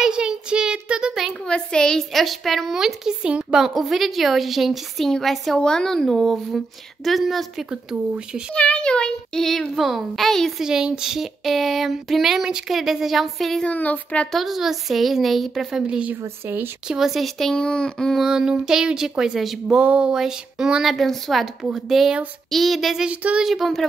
Oi, gente, tudo bem com vocês? Eu espero muito que sim. Bom, o vídeo de hoje, gente, sim, vai ser o ano novo dos meus picotuchos. Ai, oi! E, bom, é isso, gente. É... Primeiramente, queria desejar um feliz ano novo pra todos vocês, né, e pra família de vocês. Que vocês tenham um, um ano cheio de coisas boas, um ano abençoado por Deus. E desejo tudo de bom pra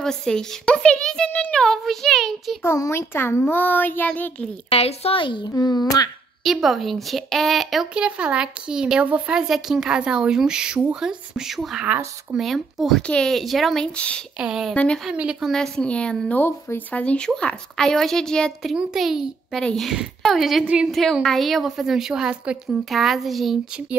vocês. Um feliz ano novo, gente! Com muito amor e alegria. É isso aí. Mua. E bom, gente, é, eu queria falar que eu vou fazer aqui em casa hoje um churras, um churrasco mesmo, porque geralmente é, na minha família, quando é assim, é novo, eles fazem churrasco. Aí hoje é dia 30 e... Peraí. Hoje é dia 31. Aí eu vou fazer um churrasco aqui em casa, gente. E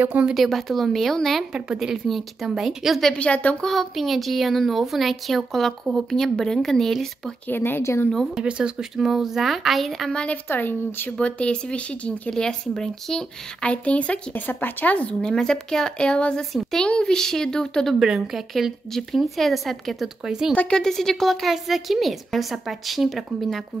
eu convidei o Bartolomeu, né? Pra poder ele vir aqui também. E os bebês já estão com roupinha de ano novo, né? Que eu coloco roupinha branca neles, porque, né? De ano novo. As pessoas costumam usar. Aí a Maria Vitória, gente, botei esse vestidinho, que ele é assim, branquinho. Aí tem isso aqui. Essa parte azul, né? Mas é porque elas, assim, tem vestido todo branco. É aquele de princesa, sabe? Que é todo coisinho. Só que eu decidi colocar esses aqui mesmo. Aí o sapatinho pra combinar com o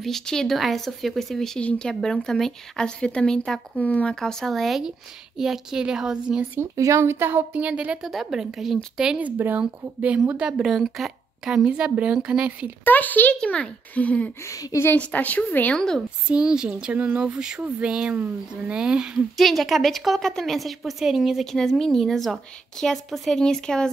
vestido. Aí a Sofia com esse vestidinho que é branco também. A Sofia também tá com a calça leg. E aqui ele é rosinha assim. O João Vitor, a roupinha dele é toda branca, gente. Tênis branco, bermuda branca Camisa branca, né, filho? Tô chique, mãe. e, gente, tá chovendo? Sim, gente, ano novo chovendo, né? Gente, acabei de colocar também essas pulseirinhas aqui nas meninas, ó. Que é as pulseirinhas que elas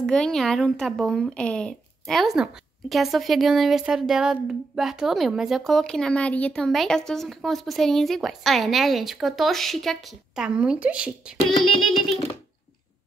ganharam, tá bom? É... Elas não que a Sofia ganhou no aniversário dela do Bartolomeu. Mas eu coloquei na Maria também. E as duas vão ficar com as pulseirinhas iguais. Olha, né, gente? Porque eu tô chique aqui. Tá muito chique.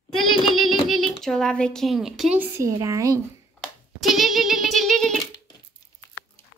Deixa eu lá ver quem é. Quem será, hein?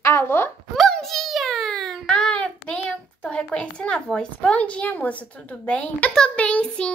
Alô? Bom dia! Ah, é bem, eu tô reconhecendo a voz. Bom dia, moça, tudo bem? Eu tô bem, sim.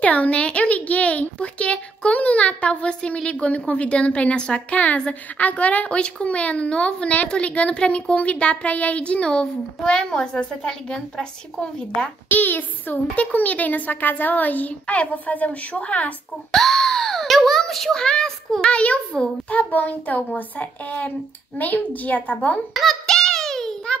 Então, né, eu liguei porque como no Natal você me ligou me convidando pra ir na sua casa, agora, hoje como é ano novo, né, eu tô ligando pra me convidar pra ir aí de novo. Ué, moça, você tá ligando pra se convidar? Isso. Vai ter comida aí na sua casa hoje? Ah, eu vou fazer um churrasco. Eu amo churrasco! Aí eu vou. Tá bom então, moça. É meio-dia, tá bom? Anotei! Tá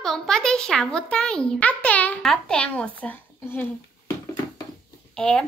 bom, pode deixar, vou tá aí. Até! Até, moça. é,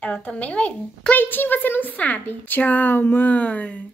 ela também vai vir. Cleitinho, você não sabe. Tchau, mãe.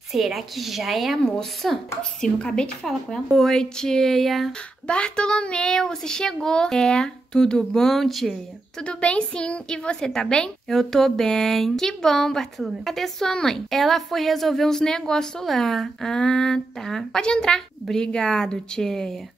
Será que já é a moça? Possível, acabei de falar com ela. Oi, tia. Bartolomeu, você chegou. É, tudo bom, tia? Tudo bem sim, e você tá bem? Eu tô bem. Que bom, Bartolomeu. Cadê sua mãe? Ela foi resolver uns negócios lá. Ah, tá. Pode entrar. Obrigado, tia.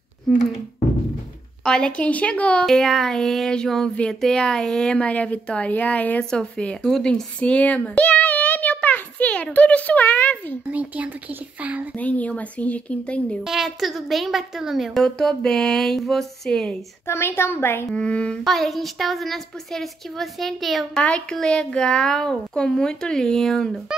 Olha quem chegou. E aí, João Vitor? E aí, Maria Vitória? E aí, Sofia? Tudo em cima? E aí, meu parceiro? Tudo suave? Eu não entendo o que ele fala. Nem eu, mas finge que entendeu. É, tudo bem, Bartolomeu? Eu tô bem. E vocês? Também tão bem. Hum. Olha, a gente tá usando as pulseiras que você deu. Ai, que legal. Ficou muito lindo.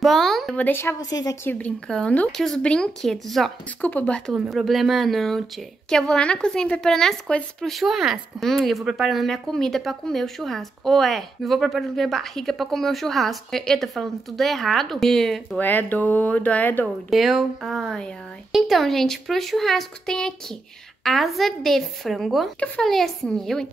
Bom, eu vou deixar vocês aqui brincando. Que os brinquedos, ó. Desculpa, Bartolomeu. Problema não, tia. Que eu vou lá na cozinha preparando as coisas pro churrasco. Hum, eu vou preparando minha comida pra comer o churrasco. Ou é, eu vou preparando minha barriga pra comer o churrasco. Eu tô falando tudo errado. E, tu é doido, é doido. Eu? Ai, ai. Então, gente, pro churrasco tem aqui asa de frango. Que eu falei assim, eu, hein?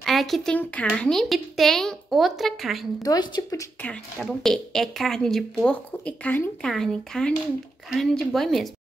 Aqui tem carne e tem outra carne. Dois tipos de carne, tá bom? E é carne de porco e carne em carne. Carne, carne de boi mesmo.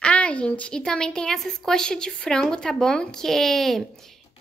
Ah, gente, e também tem essas coxas de frango, tá bom? Que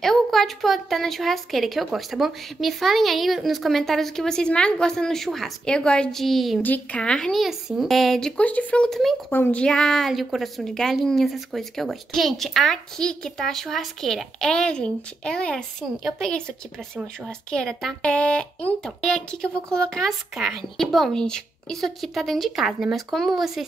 eu gosto de botar na churrasqueira, que eu gosto, tá bom? Me falem aí nos comentários o que vocês mais gostam no churrasco. Eu gosto de, de carne, assim, é, de coxa de frango também, pão de alho, coração de galinha, essas coisas que eu gosto. Gente, aqui que tá a churrasqueira. É, gente, ela é assim, eu peguei isso aqui pra ser uma churrasqueira, tá? É, então, é aqui que eu vou colocar as carnes. E bom, gente, isso aqui tá dentro de casa, né? Mas como vocês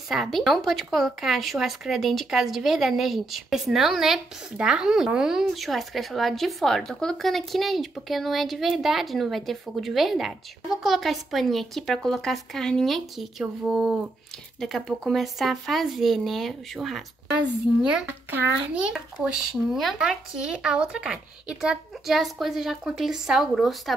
sabem, não pode colocar churrasqueira dentro de casa de verdade, né, gente? Porque senão, né, pf, dá ruim. Então, churrasqueira do lado de fora. Tô colocando aqui, né, gente? Porque não é de verdade, não vai ter fogo de verdade. Eu vou colocar esse paninho aqui pra colocar as carninhas aqui, que eu vou daqui a pouco começar a fazer, né, o churrasco. Asinha, a carne, a coxinha, aqui a outra carne. E tá já as coisas já com aquele sal grosso, tá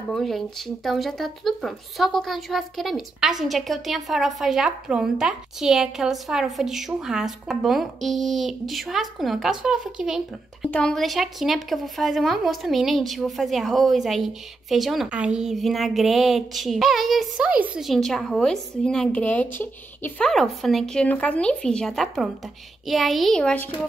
bom, gente? Então já tá tudo pronto. Só colocar na churrasqueira mesmo. Ah, gente, aqui eu tenho a farofa já pronta, que é aquelas farofas de churrasco, tá bom? E de churrasco não, aquelas farofas que vem pronta. Então eu vou deixar aqui, né? Porque eu vou fazer um almoço também, né, gente? Vou fazer arroz, aí feijão não. Aí vinagrete. É, é só isso, gente. Arroz, vinagrete e farofa, né? Que no caso nem fiz, já tá pronta. E aí eu acho que eu vou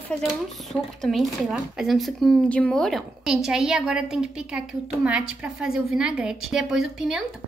fazer um suco também, sei lá. Fazer um suquinho de morango. Gente, aí agora tem que picar aqui o tomate pra fazer o vinagrete. Depois o pimentão.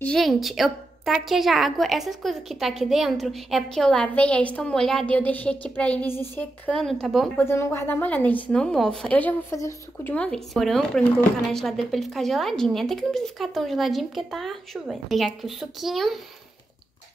Gente, eu tá aqui já água. Essas coisas que tá aqui dentro é porque eu lavei, aí estão molhadas e eu deixei aqui pra eles ir secando, tá bom? Depois eu não guardar molhada, né? Senão mofa. Eu já vou fazer o suco de uma vez. Morango pra me colocar na geladeira pra ele ficar geladinho, né? Até que não precisa ficar tão geladinho porque tá chovendo. Vou pegar aqui o suquinho.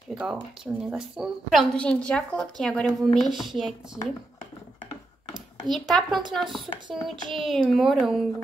Pegar aqui um negocinho. Pronto, gente, já coloquei. Agora eu vou mexer aqui. E tá pronto o nosso suquinho de morango.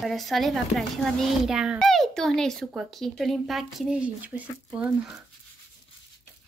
Agora é só levar pra geladeira. Ei, tornei suco aqui. Deixa eu limpar aqui, né, gente, com esse pano.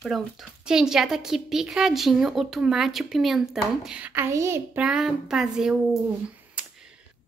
Pronto. Gente, já tá aqui picadinho o tomate e o pimentão. Aí, pra fazer o,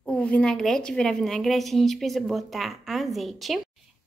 o vinagrete, virar vinagrete, a gente precisa botar azeite,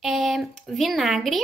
é, vinagre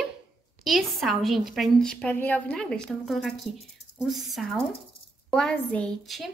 e sal, gente, pra, gente, pra virar o vinagrete. Então, vou colocar aqui o sal, o azeite.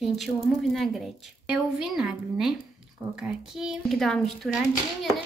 Gente, eu amo vinagrete. É o vinagre, né? Colocar aqui. Tem que dar uma misturadinha, né?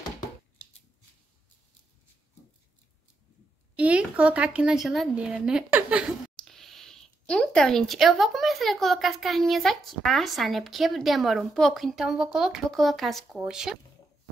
E colocar aqui na geladeira, né? então, gente, eu vou começar a colocar as carninhas aqui. Assar, né? Porque demora um pouco, então vou colocar. Vou colocar as coxas.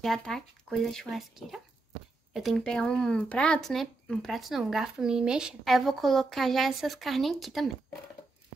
Já tá coisa churrasqueira. Eu tenho que pegar um prato, né? Um prato não, um garfo pra me mexer. Aí eu vou colocar já essas carnes aqui também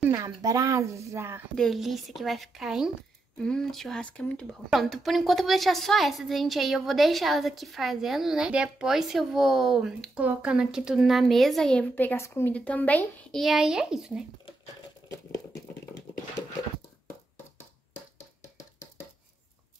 na brasa. Delícia que vai ficar, hein? Hum, churrasco é muito bom. Pronto, por enquanto eu vou deixar só essas, gente. Aí eu vou deixar elas aqui fazendo, né? Depois eu vou colocando aqui tudo na mesa. E aí eu vou pegar as comidas também. E aí é isso, né?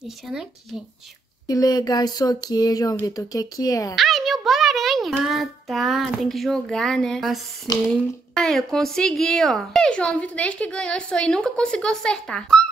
Deixando aqui, gente. Que legal isso aqui, João Vitor. O que que é? Ai, meu bola-aranha. Ah, tá. Tem que jogar, né? Assim. Ah, eu consegui, ó. E João Vitor, desde que ganhou isso aí, nunca conseguiu acertar. Como,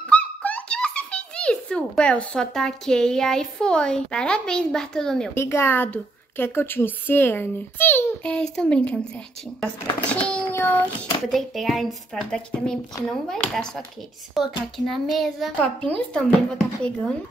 isso? Ué, eu só taquei e aí foi. Parabéns, Bartolomeu. Obrigado. Quer que eu te ensine? Sim. É, estão brincando certinho. Os pratinhos. Vou ter que pegar esses pratos daqui também, porque não vai dar só aqueles. Vou colocar aqui na mesa. Copinhos também vou estar tá pegando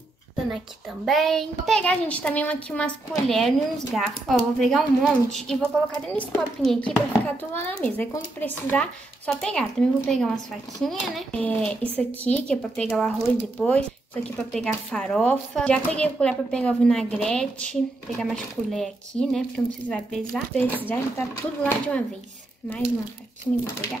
botando aqui também. Vou pegar, gente, também aqui umas colheres e uns garfos. Ó, vou pegar um monte e vou colocar dentro desse copinho aqui pra ficar tudo lá na mesa. Aí quando precisar, só pegar. Também vou pegar umas faquinhas, né? É, isso aqui, que é pra pegar o arroz depois. Isso aqui pra pegar farofa. Já peguei a colher pra pegar o vinagrete. Pegar mais colher aqui, né? Porque não sei se vai precisar. Precisar, já tá tudo lá de uma vez. Mais uma faquinha, vou pegar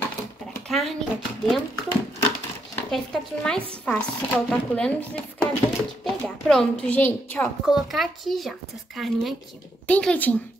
pra carne aqui dentro. Que aí fica tudo mais fácil. Se colocar colher, não precisa ficar vindo aqui pegar. Pronto, gente, ó. Vou colocar aqui já, essas carninhas aqui. Tem, Cleitinho?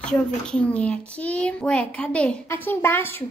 Deixa eu ver quem é aqui. Ué, cadê? Aqui embaixo.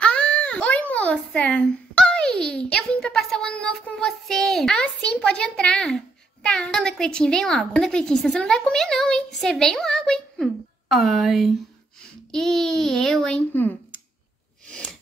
Ah, oi, moça. Oi, eu vim pra passar o ano novo com você. Ah, sim, pode entrar. Tá. Anda, Cleitinho, vem logo. Anda, Cleitinho, senão você não vai comer não, hein? Você vem logo, hein? Hum. Ai. E eu, hein? Hum.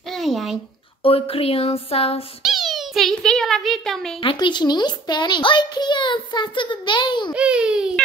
Ai, ai. Oi, crianças. Ih, vocês veio lá vir também. Ai, Cleitinho, nem esperem. Oi, crianças, tudo bem? Ih.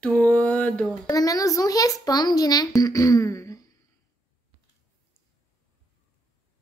Tudo. Pelo menos um responde, né?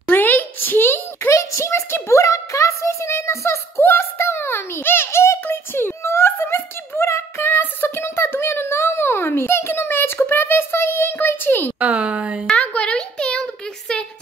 Cleitinho! Cleitinho, mas que buracaço é esse aí nas suas costas, homem? Ei, ei, Cleitinho! Nossa, mas que buracaço! Isso aqui não tá doendo não, homem! Tem que ir no médico pra ver isso aí, hein, Cleitinho? Ai. Agora eu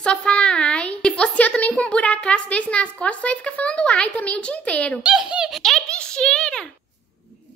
só fala ai. Se fosse eu também com um buracaço desse nas costas, só ia ficar falando ai também o dia inteiro. é bicheira!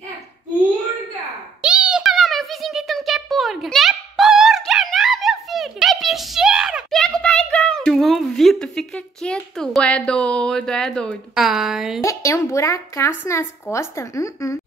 É purga! Ih, olha lá, meu vizinho gritando que é purga. Não é purga não, meu filho! É bicheira! Pega o baigão! João Vitor, fica quieto. É doido, é doido. Ai. É, é um buracaço nas costas? Hum, hum.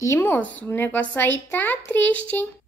Ih, moço, o negócio aí tá triste, hein?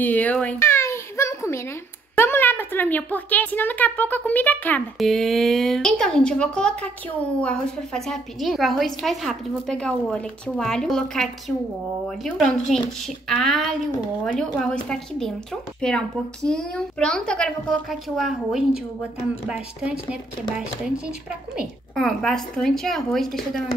E eu, hein? Ai, vamos comer, né? Vamos lá, Bartolomeu, porque senão daqui a pouco a comida acaba. E... Então, gente, eu vou colocar aqui o arroz pra fazer rapidinho. O arroz faz rápido. Vou pegar o óleo aqui, o alho. Colocar aqui o óleo. Pronto, gente. Alho, óleo. O arroz tá aqui dentro. Esperar um pouquinho. Pronto, agora eu vou colocar aqui o arroz, gente. Eu vou botar bastante, né? Porque é bastante gente pra comer. Ó, bastante arroz. Deixa eu dar uma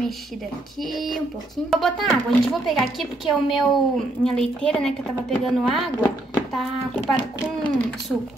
mexida aqui, um pouquinho. Vou botar água. Gente, vou pegar aqui porque o meu... Minha leiteira, né, que eu tava pegando água, tá ocupada com suco.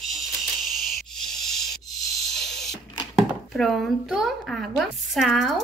Pronto, água, sal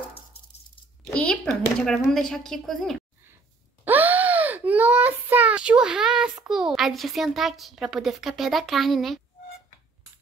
e pronto, gente. Agora vamos deixar aqui cozinhar. Nossa, churrasco! Ai, deixa eu sentar aqui pra poder ficar perto da carne, né?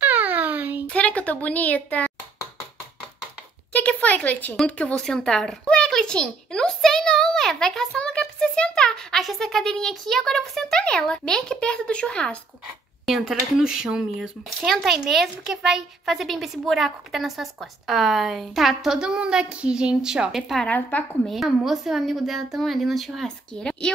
Ai, será que eu tô bonita? O que, que foi, Cleitinho? Onde que eu vou sentar? Ué, Cleitinho, eu não sei não, ué. Vai caçar um lugar você sentar. Acha essa cadeirinha aqui e agora eu vou sentar nela. Bem aqui perto do churrasco. Entrar aqui no chão mesmo. Senta aí mesmo que vai fazer bem pra esse buraco que tá nas suas costas. Ai. Tá todo mundo aqui, gente, ó, preparado pra comer. A moça e o amigo dela estão ali na churrasqueira. E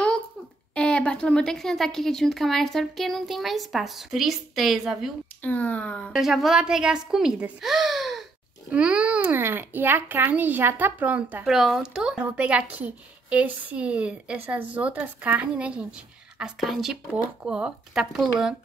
o é, Bartolomeu tem que sentar aqui junto com a Maria Vitória porque não tem mais espaço. Tristeza, viu? Ah, eu já vou lá pegar as comidas. Hum, e a carne já tá pronta. Pronto. Eu vou pegar aqui esse, essas outras carnes, né, gente? As carnes de porco, ó, que tá pulando.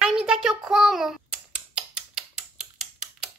Ai, me dá que eu como.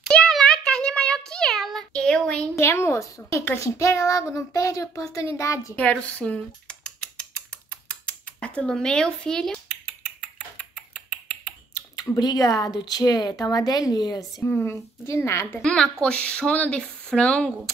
E lá, a carne é maior que ela. Eu, hein? É, moço? Ei, Cleitinho, pega logo, não perde a oportunidade. Quero sim. Bartolomeu, filho. Obrigado, Tchê. Tá uma delícia. Hum, de nada. Uma coxona de frango.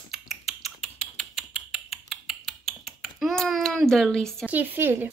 Hum, delícia. Aqui, filho.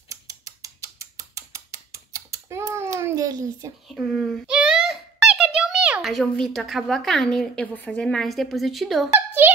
Hum, delícia. Hum. Ah, ai, cadê o meu? Ah, João Vitor, acabou a carne. Eu vou fazer mais, depois eu te dou. O quê?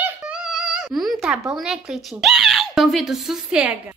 Hum, tá bom, né, Cleitinho? João Vitor, sossega.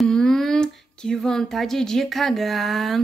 Hum, que vontade de cagar.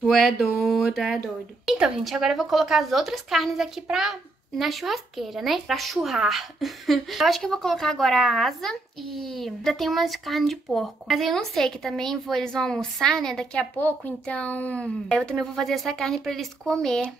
Tu é doido, é doido. Então, gente, agora eu vou colocar as outras carnes aqui pra... Na churrasqueira, né? Pra churrar. eu acho que eu vou colocar agora a asa e ainda tem umas carnes de porco. Mas eu não sei, que também vou, eles vão almoçar, né? Daqui a pouco, então... Eu também vou fazer essa carne pra eles comer. O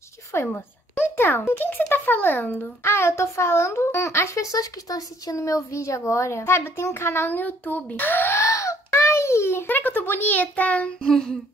que, que foi, moça? Então, com quem que você tá falando? Ah, eu tô falando com as pessoas que estão assistindo meu vídeo agora. Sabe, eu tenho um canal no YouTube. Ai, será que eu tô bonita?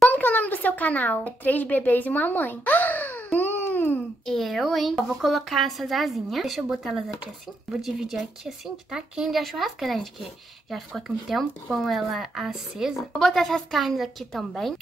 Como que é o nome do seu canal? É Três Bebês e uma Mãe. Hum, eu, hein? Eu vou colocar essas asinhas. Deixa eu botar elas aqui assim. Vou dividir aqui assim, que tá quente a churrasqueira, gente. Que já ficou aqui um tempo com ela acesa. Vou botar essas carnes aqui também.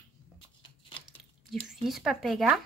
Difícil pra pegar.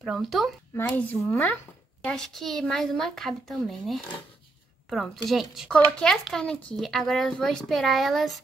Pronto. Mais uma. Eu acho que mais uma cabe também, né? Pronto, gente. Coloquei as carnes aqui. Agora eu vou esperar elas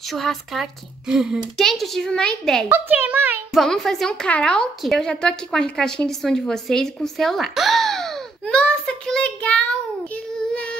churrascar aqui. gente, eu tive uma ideia. O que, mãe? Vamos fazer um karaokê. Eu já tô aqui com a caixinha de som de vocês e com o celular. Nossa, que legal!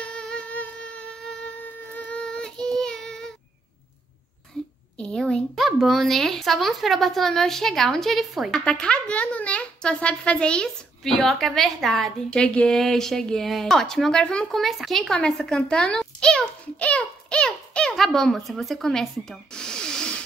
Eu, hein? Tá bom, né? Só vamos esperar o Bartolomeu chegar. Onde ele foi? Ah, tá cagando, né? Só sabe fazer isso? Pior que a verdade. Cheguei, cheguei. Ótimo, agora vamos começar. Quem começa cantando? Eu, eu, eu, eu. Tá bom, moça, você começa então.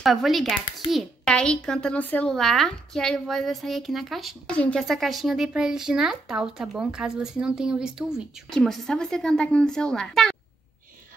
Ó, eu vou ligar aqui, aí canta no celular, que aí eu vou sair aqui na caixinha. Gente, essa caixinha eu dei pra eles de Natal, tá bom? Caso vocês não tenham visto o vídeo. Aqui, moça, só você cantar aqui no celular. Tá.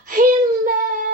Ai.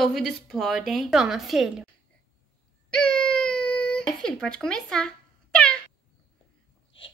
ouvidos explodem. Toma, filho. Hum... É, filho, pode começar. Tá.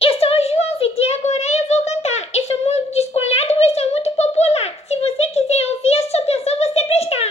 Eu sou o João Vitor e agora eu vou cantar. Eu sou muito descolhado e sou muito popular. Se você quiser ouvir, eu só pessoa você prestar.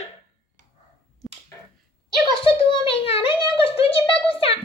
Eu gosto do Homem-Aranha, gosto de bagunçar.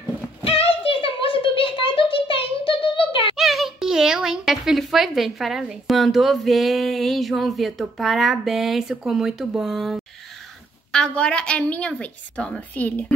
Ai, tem essa moça do mercado que tá em todo lugar. Ai, e eu, hein? É, filho, foi bem, parabéns. Mandou ver, hein, João Vitor? Parabéns, ficou muito bom. Agora é minha vez. Toma, filha.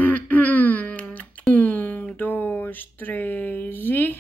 Um, dois, três e.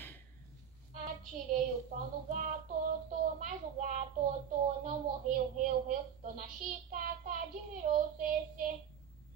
Atirei o pau no gato, tô mais um gato, tô não morreu, reu, reu. Dona Chica admirou CC.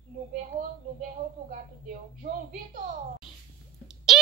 No berro, no berro que o gato deu. João Vitor!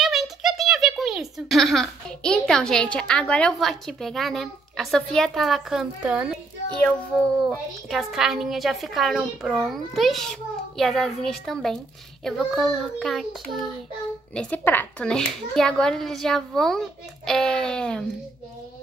Eu, hein? O que, que eu tenho a ver com isso? então, gente, agora eu vou aqui pegar, né? A Sofia tá lá cantando e eu vou... que as carninhas já ficaram prontas e as asinhas também. Eu vou colocar aqui nesse prato, né? E agora eles já vão é,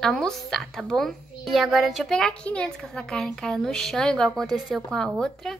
almoçar, tá bom? E agora deixa eu pegar aqui, né? Antes que essa carne caia no chão, igual aconteceu com a outra.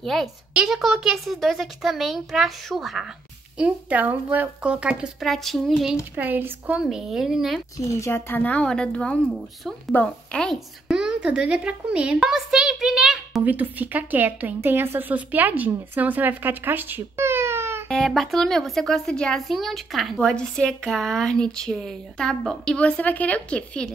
E é isso. E já coloquei esses dois aqui também pra churrar. Então, vou colocar aqui os pratinhos, gente, pra eles comerem, né? Que já tá na hora do almoço. Bom, é isso. Hum, tô doida pra comer. Como sempre, né? Então, Vitor, fica quieto, hein? Tem essas suas piadinhas, senão você vai ficar de castigo. Hum. É, Bartolomeu, você gosta de asinha ou de carne? Pode ser carne, tia. Tá bom. E você vai querer o quê, filha?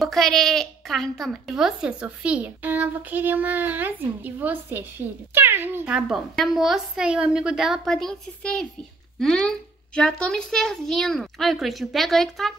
Vou querer carne também. E você, Sofia? Ah, vou querer uma asinha. E você, filho? Carne. Tá bom. A moça e o amigo dela podem se servir. Hum, já tô me servindo. Olha, Cleitinho, pega aí que tá,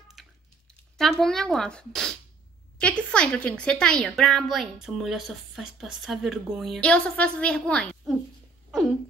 tá bom o negócio. O que que foi, Cleitinho? Você tá aí, brabo aí. Essa mulher só faz passar vergonha. Eu só faço vergonha.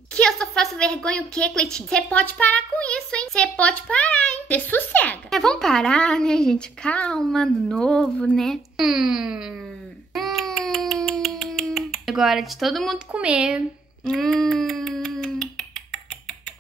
Que eu só faço vergonha o quê, Cleitinho? Você pode parar com isso, hein? Você pode parar, hein? Você sossega. É, vamos parar, né, gente? Calma, do novo, né? Hum. Hum. Agora de todo mundo comer. Hum.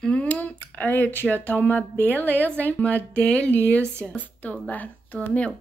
Hum, aí, tia, tá uma beleza, hein? Uma delícia. Gostou, Bartolomeu?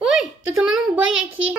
Ui, tô tomando um banho aqui.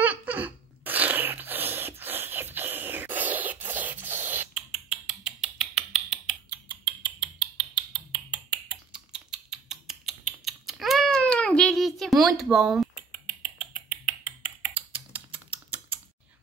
Hum, delícia. Muito bom.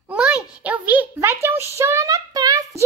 Mãe, eu vi, vai ter um show lá na praça de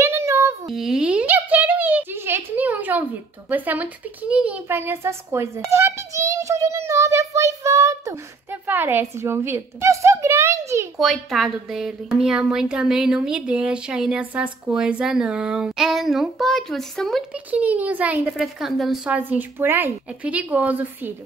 E Eu quero ir. de jeito nenhum, João Vitor. Você é muito pequenininho pra ir nessas coisas. Rapidinho, show de ano novo, eu vou e volto. Até parece, João Vitor. Eu sou grande. Coitado dele. Minha mãe também não me deixa ir nessas coisas, não. É, não pode, vocês são muito pequenininhos ainda pra ficar andando sozinhos por aí. É perigoso, filho.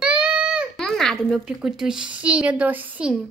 Hum, nada, meu picutuchinho, meu docinho.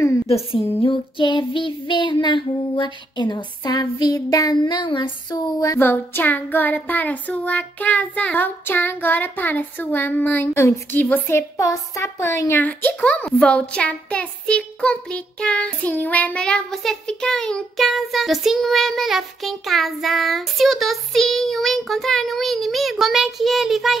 Docinho quer viver na rua, é nossa vida, não a sua. Volte agora para sua casa, volte agora para sua mãe, antes que você possa apanhar. E como? Volte até se complicar. Docinho é melhor você ficar em casa, docinho é melhor ficar em casa. Se o docinho encontrar um inimigo, como é que ele vai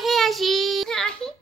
reagir?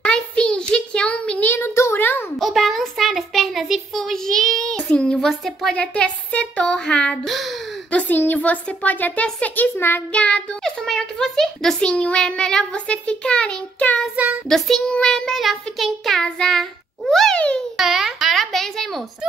Vai fingir que é um menino durão, ou balançar as pernas e fugir. Docinho, você pode até ser torrado. Docinho, você pode até ser esmagado. Eu sou maior que você. Docinho, é melhor você ficar em casa. Docinho, é melhor ficar em casa. Ui! É, parabéns, hein, moça?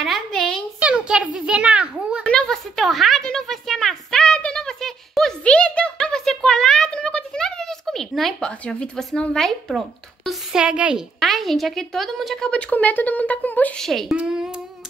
Parabéns. Eu não quero viver na rua. Eu não vou ser torrado, não vou ser amassado, não vou ser cozido, não vou ser colado, não vai acontecer nada disso comigo. Não importa, João Vitor, você não vai e pronto. Sossega aí. Ai, gente, aqui todo mundo já acabou de comer, todo mundo tá com o bucho cheio. Hum,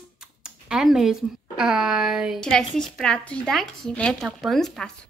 é mesmo. Ai. Tirar esses pratos daqui, né? Tá ocupando espaço.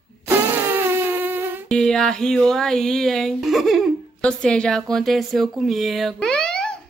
E arriou aí, hein? Ou seja, aconteceu comigo.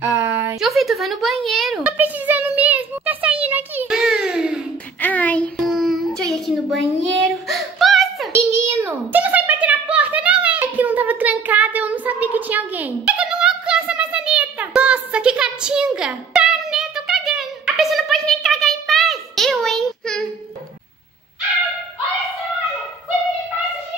Ai. João Vitor, vai no banheiro. Tô precisando mesmo. Tá saindo aqui. Ai. Hum, deixa eu ir aqui no banheiro. Nossa! Menino! Você não vai bater na porta, não é? É que não tava trancada, eu não sabia que tinha alguém. É que eu não alcanço a maçaneta. Nossa, que catinga. Claro, né? Tô cagando. A pessoa não pode nem cagar em paz. Eu, hein? Hum.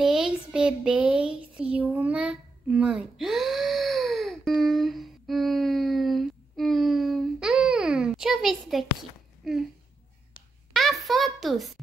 Três bebês e uma mãe. Hum, hum, hum, hum. Deixa eu ver esse daqui. Hum. Ah, fotos!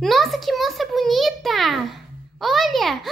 Nossa, que moça bonita! Olha!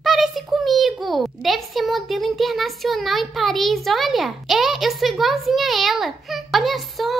Parece comigo! Deve ser modelo internacional em Paris, olha! É, eu sou igualzinha a ela! Hum, olha só!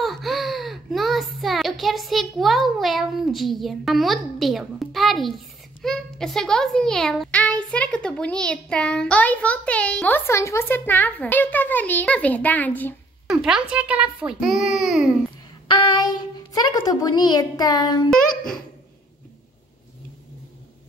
Nossa, eu quero ser igual ela um dia. A modelo, em Paris. Hum, eu sou igualzinha a ela. Ai, será que eu tô bonita? Oi, voltei! Moça, onde você tava? Eu tava ali. Na verdade, hum, pra onde é que ela foi? Hum. Ai, será que eu tô bonita?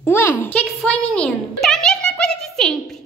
Ué, o que, que foi, menino? Tá a mesma coisa de sempre.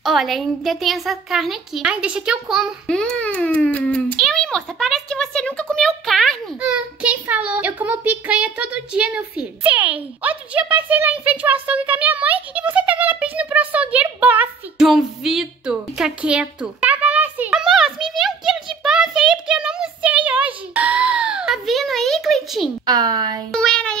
Olha, ainda tem essa carne aqui. Ai, deixa que eu como. Hum. Eu, hein, moça? Parece que você nunca comeu carne. Ah, quem falou? Eu como picanha todo dia, meu filho. Sei. Outro dia eu passei lá em frente ao açougue com a minha mãe e você tava lá pedindo pro açougueiro bofe. João Vitor. Fica quieto. Tava assim, moço, me vê um quilo de bofe aí porque eu não almocei hoje. Tá vendo aí, Cleitinho? Ai. Não era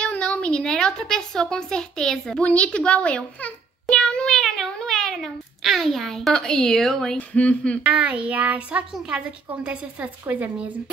eu não, menina. Era outra pessoa, com certeza. Bonita igual eu. Hum. Não, não era não, não era não. Ai, ai. Ah, e eu, hein? Ai, ai. Só aqui em casa que acontece essas coisas mesmo.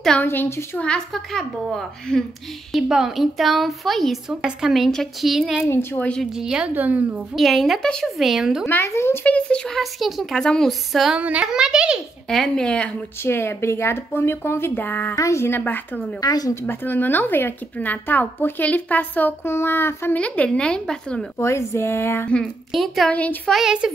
Então, gente, o churrasco acabou, ó. E bom, então foi isso. Basicamente aqui, né, gente, hoje é o dia do ano novo. E ainda tá chovendo, mas a gente fez esse churrasquinho aqui em casa, almoçamos, né? Uma delícia. É mesmo, tia. Obrigado por me convidar. Imagina, Bartolomeu. Ah, gente, Bartolomeu não veio aqui pro Natal porque ele passou com a família dele, né, Bartolomeu? Pois é. Então, gente, foi esse o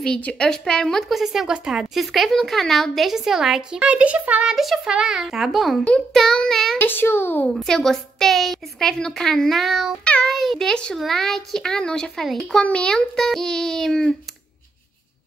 vídeo. Eu espero muito que vocês tenham gostado. Se inscreva no canal, deixa seu like. Ai, deixa eu falar, deixa eu falar. Tá bom. Então, né? Deixa o seu gostei, se inscreve no canal. Ai, deixa o like. Ah, não, já falei. E comenta e...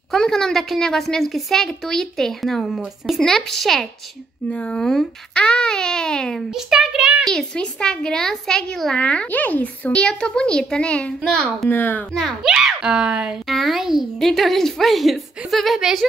Como que é o nome daquele negócio mesmo que segue? Twitter. Não, moça. Snapchat. Não. Ah, é... Instagram. Isso, Instagram, segue lá. E é isso. E eu tô bonita, né? Não. Não. Não. Ai. Ai. Então, gente, foi isso. Um super beijo.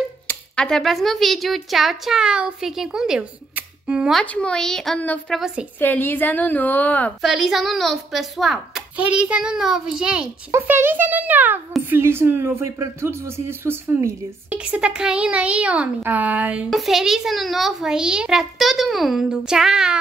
Até o próximo vídeo. Tchau, tchau. Fiquem com Deus. Um ótimo aí ano novo pra vocês. Feliz ano novo. Feliz ano novo, pessoal. Feliz ano novo, gente. Um feliz ano novo. Um feliz ano novo aí pra todos vocês e suas famílias. O que você tá caindo aí, homem? Ai. Um feliz ano novo aí pra todo mundo. Tchau.